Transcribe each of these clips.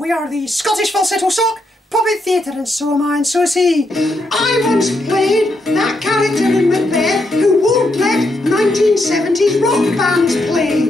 we are the Scottish Falsetto Sock, Puppet Theatre, and so am I, and so is he. I once played that character in Macbeth who won't let 1970s rock bands play.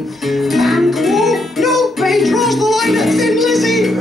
Banquo, no, Bay draws the line at Thin Lizzy.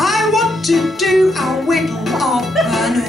I want to do a whittle of an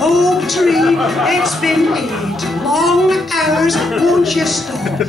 oak tree. It's been eight long hours. Won't you stop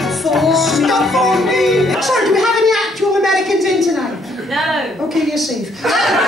tonight? No. Okay, you're safe.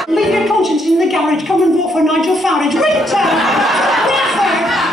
Leave your conscience in the garage. Come and vote for Nigel Farage. Winter!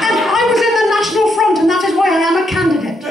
And I was in the National Front, and that is why I am a candidate.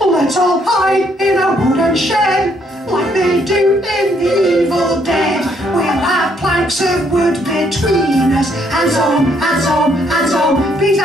Let's all hide in a wooden shed, like they do in the Evil Dead. We'll have planks of wood between us, and some, and some, and some. Peace outside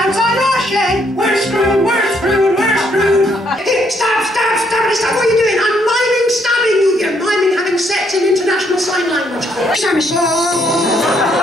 Machine.